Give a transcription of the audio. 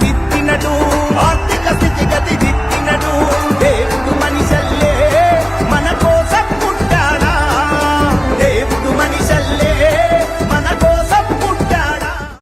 గిచ్చినడు